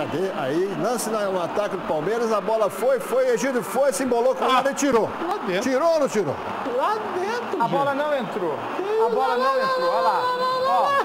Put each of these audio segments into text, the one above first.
Cadê? Aí, lance no ataque do Palmeiras, a bola foi, foi, Egídio foi, se embolou com o lado e tirou. Lá dentro. Tirou ou não tirou? Lá dentro, A gente. bola não entrou. A bola não entrou. Olha lá.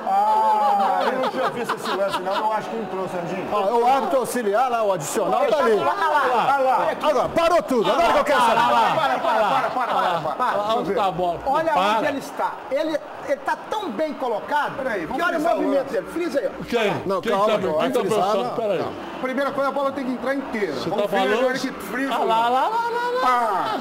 Ah, eu não tinha visto esse lance, não. Eu acho que entrou, Sandinho. Ó, o árbitro auxiliar lá, o adicional, tá ali. Olha lá. Olha lá. Agora, parou tudo. Agora que eu quero saber. Para, para, para, para, para, para. Ah, Onde tá a bola? Olha onde ele está. Ele está tão bem colocado. Peraí, vamos que olha o movimento dele. Frisa aí. Quem? Não, Quem calma, tá, João, quem tá pensando? não. Peraí. Primeira coisa, a bola tem que entrar inteira. Você Vamos tá ver falando? agora que frisa. Ah, lá, lá, lá, lá, lá.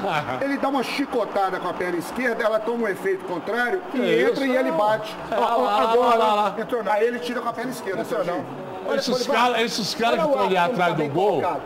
Pá! Ele dá uma chicotada com a perna esquerda, ela toma um efeito contrário e entra isso? e ele bate. É, agora, lá, lá. entrou não. Aí ele tira com a perna esquerda, Sandinho. Esses caras esses cara que Olha estão ali atrás tá do gol, Olha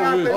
Ah né?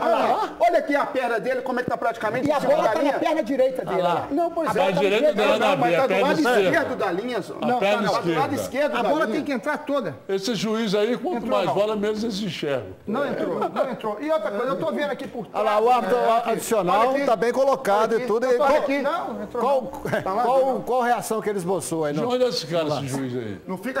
Ah lá. Olha aqui a perna dele, como é que tá praticamente E em a cima bola da está na linha. perna direita dele. Ah olha. Não, pois A é. perna tá no direita dele Não, na não, mas tá do lado esquerdo da linha. Não, tá não, do lado esquerdo A da bola linha. tem que entrar toda. Esse juiz aí, quanto Entrou, mais não. bola, menos eles enxergam. Não entrou, não entrou. E outra coisa, eu tô vendo aqui por Olha trás. lá, o árbitro adicional Olha aqui. tá bem colocado Olha e tudo. aqui. Qual, Olha aqui. Não, entrou qual, não. qual, qual reação que ele esboçou aí? De Não? onde é esse cara, esse juiz aí? Não fica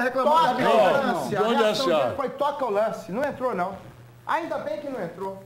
reclamando Toca Não, de A onde é reação esse foi toca o lance. Não entrou, não. Ainda bem que não entrou.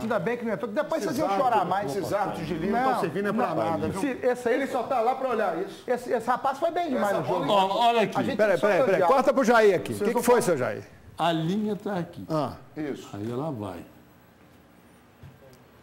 Ainda bem que não entrou. Depois vocês iam chorar mais. Esses árbitros de linha não estão servindo é pra nada, viu? Se- Esse aí, Ele só tá lá pra olhar isso. esse, esse rapaz foi bem demais no jogo. Ó, olha aqui, Peraí, peraí, peraí. Corta pro Jair aqui. O que, que foi, seu Jair? a linha tá aqui. Ah, Isso. Aí ela vai.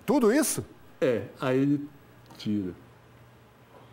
tudo isso? É, aí ele tira.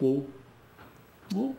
Gol. Gol.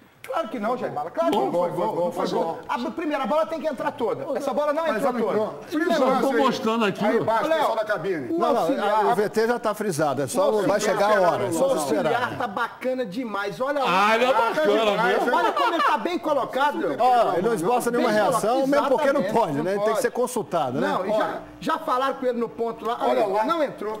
Claro que não, Jair Bala. Claro que não foi gol, gol. gol, Não foi gol. gol. A primeira bola tem que entrar toda. Essa bola não Mas entrou toda. Frisa Eu o aí. mostrando aqui, Aí embaixo, Léo, pessoal da cabine. O Não, não, auxiliar- o VT já tá frisado. É só vai chegar a hora. É O só auxiliar esperar. tá bacana demais. Olha Ah, ele é lá. bacana mesmo. Olha como ele tá bem colocado. Ó, ele não esboça nenhuma reação, mesmo porque não pode, não né? Ele tem que ser consultado, né? Não, e já, já falaram com ele no ponto lá. Olha Olha lá. lá. Não entrou.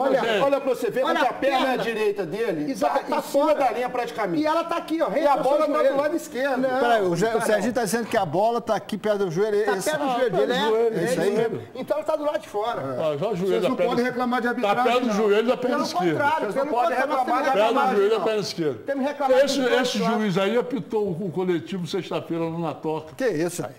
Olha, Gente. olha pra você ver Olha a perna perna. direita dele Exato, tá, tá fora. da linha praticamente. E ela tá aqui, ó. E a bola tá do lado esquerdo. Não. Peraí, o, tá o Serginho tá dizendo que a bola tá aqui perto do joelho. Tá Esse- perto do Ah, joelho dele, do é? joelho, É isso aí mesmo. Então ela tá do lado de fora. Ó, já o joelho Vocês da não perna podem reclamar de Tá arbitragem, perto do joelho da perna Pelo esquerda. contrário, Vocês não pelo podem nós reclamar de Perto do joelho da perna esquerda. Temos reclamado Esse, esse juiz aí apitou o coletivo sexta-feira lá na toca. Que isso aí?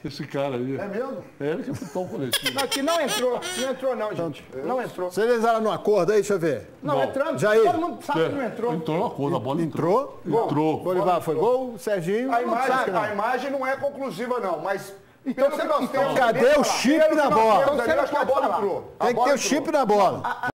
Esse cara aí. É mesmo? É ele que apitou o coletivo. Não, que não entrou. Não entrou, não, gente. Não entrou. Vocês entraram no acordo aí? Deixa eu ver. Não, Bom, entrando. Jair. Todo mundo sabe que não entrou. Entrou cor, a bola entrou. Entrou? Entrou. Bolivar foi gol, Serginho. A imagem, sabe, a imagem não é conclusiva, não, mas. Então pelo você que não- temos cadê o chip na bola? Então você não bola pode entrou. Tem que ter o chip na bola.